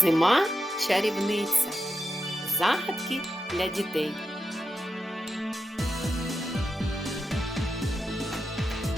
Зима чарівниця. Загадки для дітей.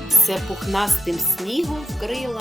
Все пухнастим снігом вкрила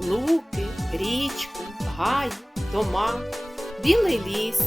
луки, річку, гай, дома, білий ліс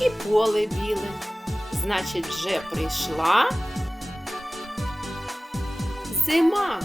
і поле біле. Значить, вже прийшла зима.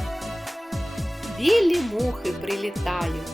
Білі мухи прилітають,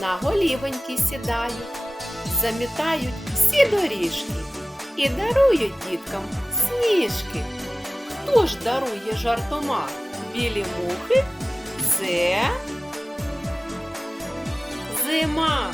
на голівоньки сідають, замітають всі доріжки і дарують діткам сніжки. Хто ж дарує жартома? Білі мухи це зима.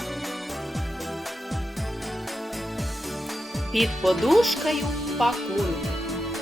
Під подушкою пакунки,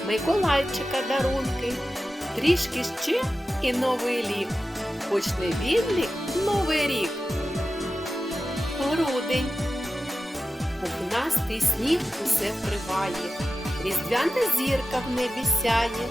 Миколайчика дарунки, трішки ще і новий лік. Почне відлік новий рік. Грудень. Пухнастий сніг усе вкриває, різдвяна зірка в небі сяє,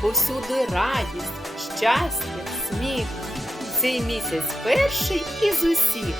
повсюди радість, щастя, сміх. Цей місяць перший із усіх.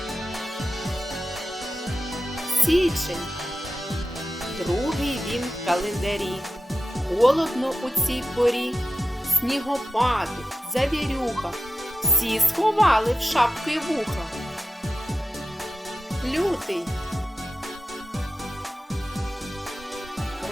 Січень. Другий він в календарі. Холодно у цій порі, снігопади, завірюха, всі сховали в шапки вуха. Лютий.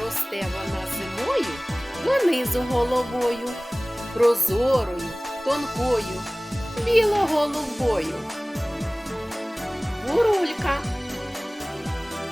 Росте вона зимою донизу головою, прозорою, тонкою, біло-голубою. Бурулька.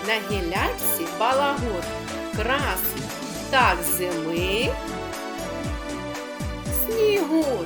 На гілячці балагур, красний, так зими. Снігур,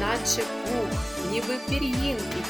наче пух, ніби пір'їнки,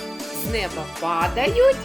з неба падають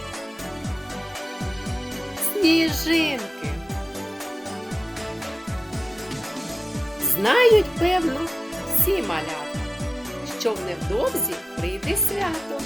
сніжинки. Знають, певно, всі малята, що в невдовзі прийде свято,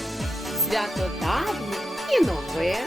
свято давнє і нове,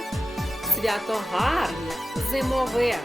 свято гарне, зимове.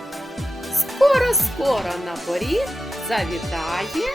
Скоро-скоро на поріг завітає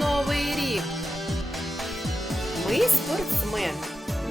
Новий рік. Ми спортсмени,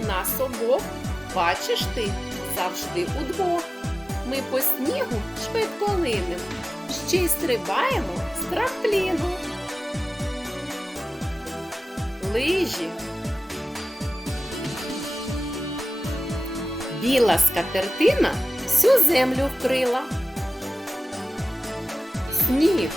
нас обох, бачиш ти, завжди удвох. Ми по снігу швидко линем, ще й стрибаємо з трампліну. Лижі. Біла скатертина всю землю вкрила. Сніг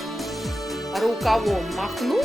рукавом махнув,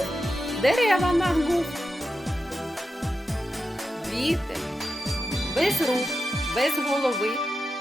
дерева нагнув. Вітер без рук, без голови,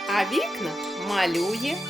а вікна малює.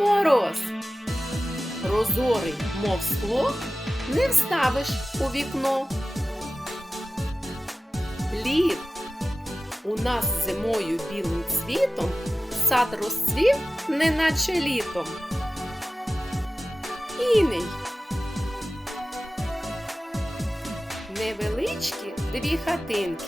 Мороз. Прозорий, мов скло, не вставиш у вікно. Лід. У нас зимою білим цвітом сад розцвів, неначе літом. Іней. Невеличкі дві хатинки,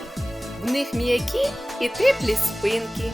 в них м'які і теплі спинки.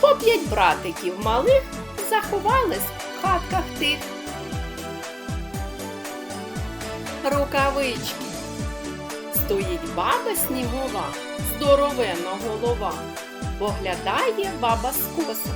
По п'ять братиків малих заховались в хатках тих. Рукавички. Стоїть баба снігова, здоровенна голова. Поглядає баба скоса.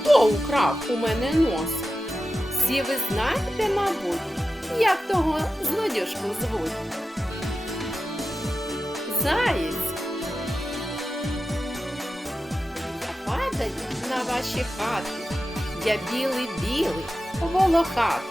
Хто украв у мене нос? Всі ви знаєте, мабуть, як того злодюжку звуть? Заєць. Я падаю на ваші хати. Я білий-білий, волохатий.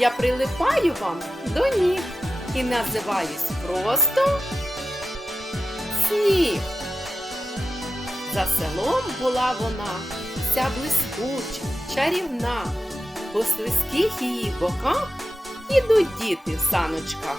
Я прилипаю вам до ніг і називаюсь просто сніг. За селом була вона, вся блискуча, чарівна. По слизьких її боках ідуть діти в саночках.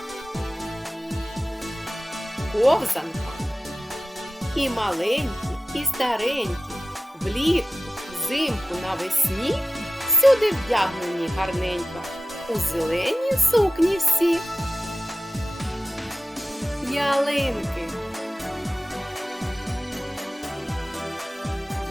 Ковзанка. І маленькі, і старенькі, влітку, взимку навесні всюди вдягнені гарненько, у зелені сукні всі. Ялинки.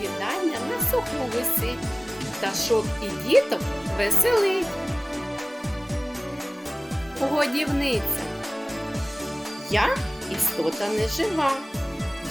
Їдальня на суху висить, пташок і діток веселить. Годівниця. Я істота нежива.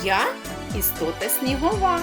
Я істота снігова.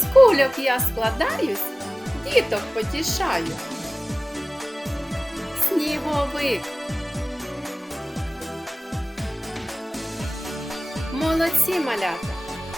З кульок я складаюсь, діток потішаю. Сніговик. Молодці малята!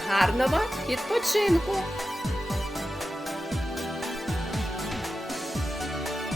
Гарного відпочинку!